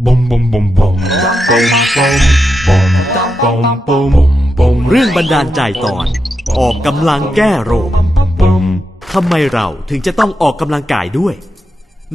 Bom bom bom bom bom bom bom bom bom bom เรื่องบันดาลใจตอน ออกกำลังแก้โรคทำไมเราถึงจะต้องออกกำลังกายด้วย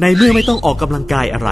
ในเมื่อไม่ต้องออกกำลังกายอะไร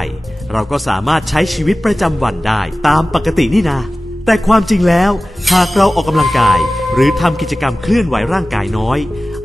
เราก็สามารถใช้ชีวิตประจำวันได้ตามปกตินี่นา แต่ความจริงแล้ว หากเราออกกำลังกาย หรือทำกิจกรรมเคลื่อนไหวร่างกายน้อย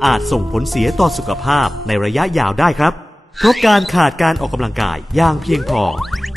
อาจส่งผลเสียต่อสุขภาพในระยะยาวได้ครับ เพราะการขาดการออกกำลังกายอย่างเพียงพอ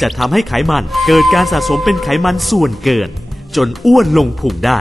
จะทำให้ไขมันเกิดการสะสมเป็นไขมันส่วนเกิน จนอ้วนลงพุงได้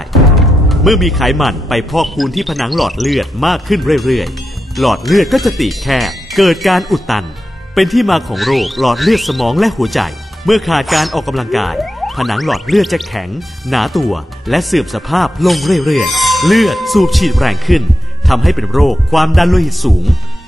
เมื่อมีไขมันไปพอกพูนที่ผนังหลอดเลือดมากขึ้นเรื่อยๆ หลอดเลือดก็จะตีแคบเกิดการอุดตัน เป็นที่มาของโรคหลอดเลือดสมองและหัวใจ เมื่อขาดการออกกำลังกาย ผนังหลอดเลือดจะแข็ง หนาตัว และเสื่อมสภาพลงเรื่อยๆ เลือดสูบฉีดแรงขึ้นทำให้เป็นโรคความดันโลหิตสูง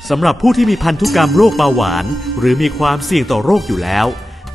สำหรับผู้ที่มีพันธุกรรมโรคเบาหวาน หรือมีความเสี่ยงต่อโรคอยู่แล้ว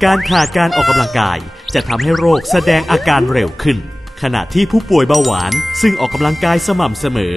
การขาดการออกกำลังกายจะทำให้โรคแสดงอาการเร็วขึ้น ขณะที่ผู้ป่วยเบาหวาน ซึ่งออกกำลังกายสม่ำเสมอ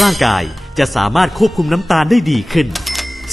ร่างกายจะสามารถควบคุมน้ำตาลได้ดีขึ้น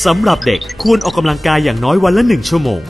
สำหรับเด็กควรออกกำลังกายอย่างน้อยวันละหนึ่งชั่วโมง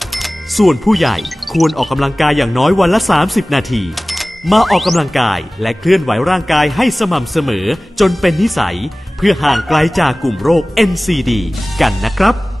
ส่วนผู้ใหญ่ควรออกกำลังกายอย่างน้อยวันละ 30 นาที มาออกกำลังกายและเคลื่อนไหวร่างกายให้สม่ำเสมอจนเป็นนิสัย เพื่อห่างไกลจากกลุ่มโรค NCD กันนะครับ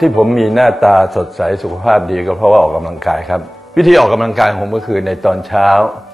ที่ผมมีหน้าตาสดใสสุขภาพดีก็เพราะว่าออกกำลังกายครับ วิธีออกกำลังกายของผมก็คือในตอนเช้า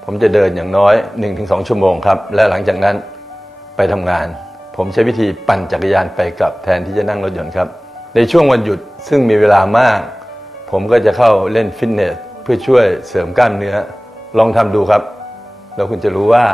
ผมจะเดินอย่างน้อย 1-2 ชั่วโมงครับ และหลังจากนั้นไปทำงาน ผมใช้วิธีปั่นจักรยานไปกลับแทนที่จะนั่งรถยนต์ครับ ในช่วงวันหยุดซึ่งมีเวลามาก ผมก็จะเข้าเล่นฟิตเนสเพื่อช่วยเสริมกล้ามเนื้อ ลองทำดูครับ แล้วคุณจะรู้ว่า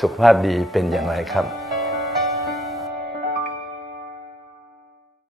สุขภาพดีเป็นอย่างไรครับ